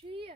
she?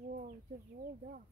Whoa, just rolled up.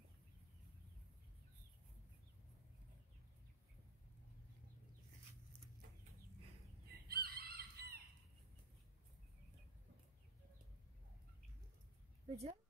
Good job.